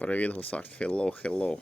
Привіт, гусак. Hello, hello.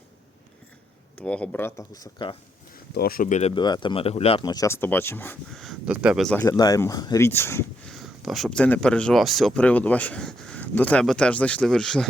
Твого брата гусака. Того, що біля бювета ми регулярно часто бачимо, до тебе заглядаємо рідше. То, щоб ти не переживав з цього приводу, бач, до тебе теж зайшли, вирішили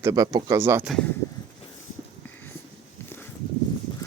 тебе показати.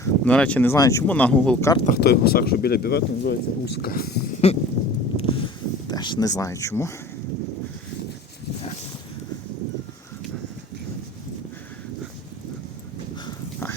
До речі, не знаю чому на Google картах той гусак, що біля бювету, називається гуска. Теж не знаю чому.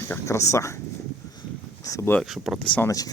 Яка краса. Особливо, якщо проти сонечка.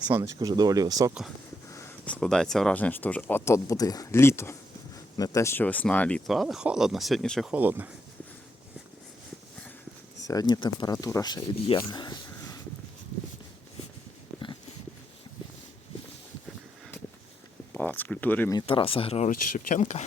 Сонечко вже доволі високо. Складається враження, що вже от-от буде літо. Не те, що весна, а літо, але холодно, сьогодні ще холодно. Сьогодні температура ще від'ємна. Палац культури імені Тараса Григоровича Шевченка.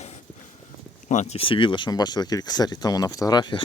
Ну, ті всі віли, що ми бачили кілька серій тому на фотографіях.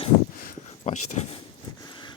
Бачите,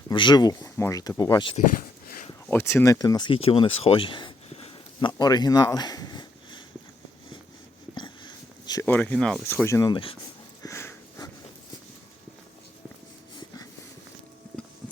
вживу можете побачити оцінити наскільки вони схожі на оригінали. Чи оригінали схожі на них.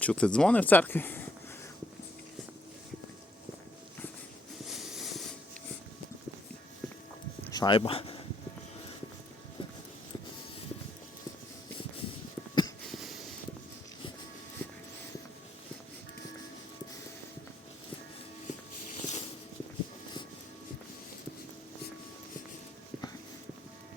Чути дзвони в церкві. Шайба.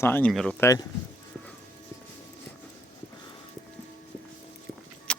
Сані, Міротель.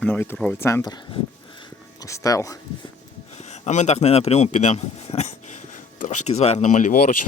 Новий торговий центр, костел. А ми так не напряму підемо. Трошки звернемо ліворуч.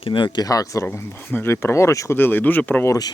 Такий гак зробимо. Ми вже і праворуч ходили, і дуже праворуч.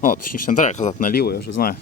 О, точніше не треба казати наліво, я вже знаю.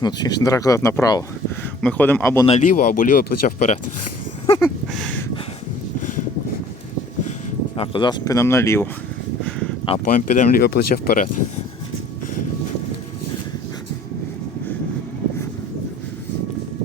Ну, точніше не треба казати направо. Ми ходимо або наліво, або ліве плече вперед. Так, зараз підемо наліво. А потім підемо ліве плече вперед.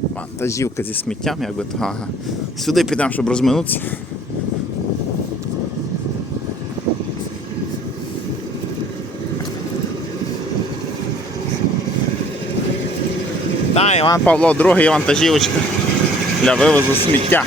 Вантажівка зі сміттям, якби то ага. Сюди підемо, щоб розминутися. Та, Іван Павло, другий вантажівочка для вивозу сміття.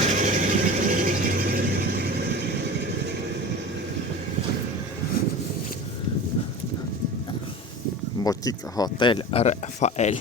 Ботік готель Рафаель.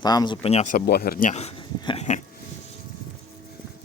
Там зупинявся блогер дня. Хе-хе.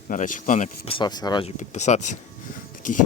До речі, хто не підписався, раджу підписатися. Такий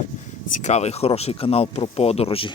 цікавий, хороший канал про подорожі.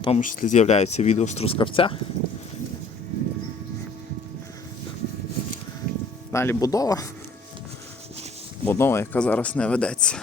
В тому числі з'являються відео з Трускавця. Далі будова. Будова, яка зараз не ведеться.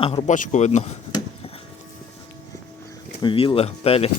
І на горбочку видно. Вілли, готелі.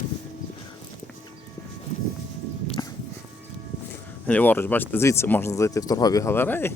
Ліворуч, бачите, звідси можна зайти в торгові галереї.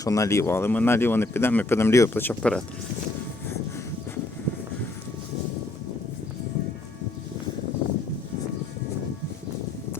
Що наліво, але ми наліво не підемо, ми підемо ліве плече вперед.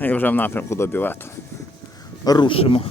І вже в напрямку до бювету. Рушимо.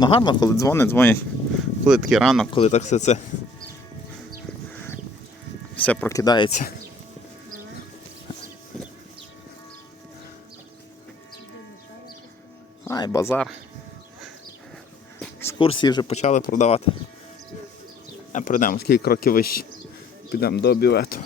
Гарно, гарно, коли дзвонять, дзвонять. Коли такий ранок, коли так все це все прокидається. Ай, базар. Екскурсії вже почали продавати. А прийдемо скільки кроків вище. Підемо до бювету.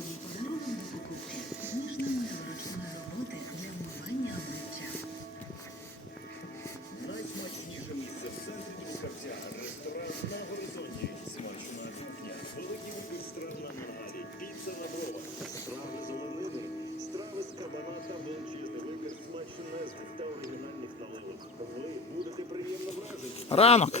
Ранок.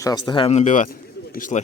Ще встигаємо на бівет. Пішли.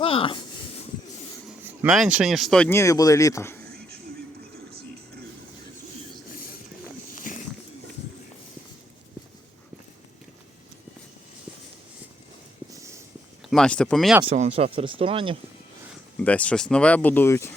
А, менше ніж 100 днів і буде літо. Бачите, помінявся ландшафт ресторанів. Десь щось нове будують,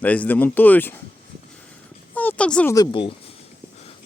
десь демонтують. Ну, так завжди було.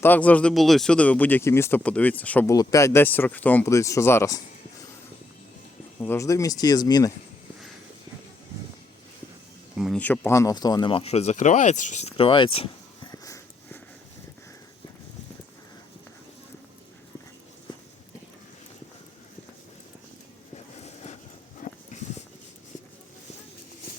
Так завжди було і всюди ви будь-яке місто подивіться, що було 5-10 років тому, подивіться, що зараз. Завжди в місті є зміни. Тому нічого поганого в тому нема. Щось закривається, щось відкривається.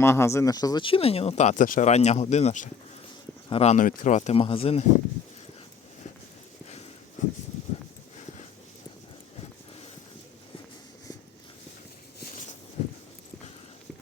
Магазини ще зачинені, ну так, це ще рання година, ще рано відкривати магазини.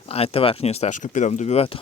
А це верхньою стежкою підемо до бювету.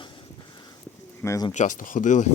Низом часто ходили.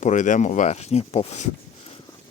Пройдемо верхню повз,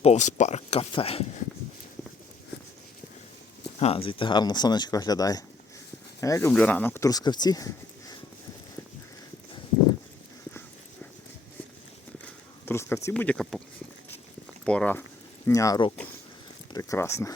повз парк кафе. А, звідти гарно сонечко виглядає. Я люблю ранок Трускавці. Трускавці будь-яка пора дня року. Прекрасна.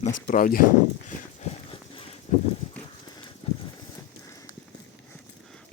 Насправді.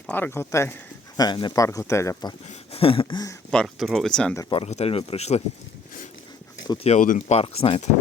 Парк готель. Е, не парк готель, а парк. парк торговий центр. Парк готель ми прийшли. Тут є один парк, знаєте.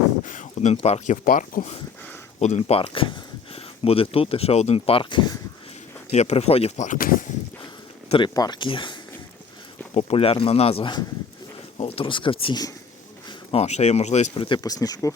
Один парк є в парку, один парк буде тут і ще один парк є при вході в парк. Три парки. Популярна назва у Трускавці. О, ще є можливість пройти по сніжку.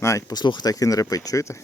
Навіть послухати, як він репить, чуєте?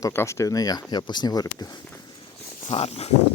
То кашлюю не я, я по снігу риплю. Гарно.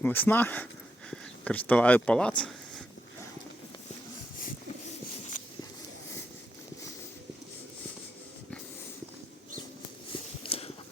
Весна, кришталевий палац.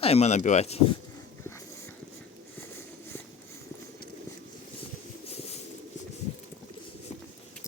А й ми на.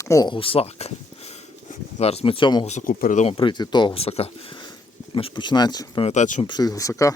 О, гусак. Зараз ми цьому гусаку передамо від того гусака. Ми ж починають пам'ятати, що ми пішли з гусака.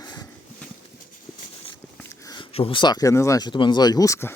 Що гусак, я не знаю, що тебе називають гуска.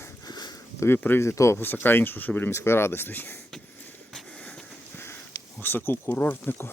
Тобі привіз того гусака іншого, що біля міської ради стоїть. Гусаку курортнику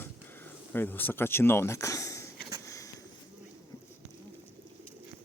від гусака чиновник.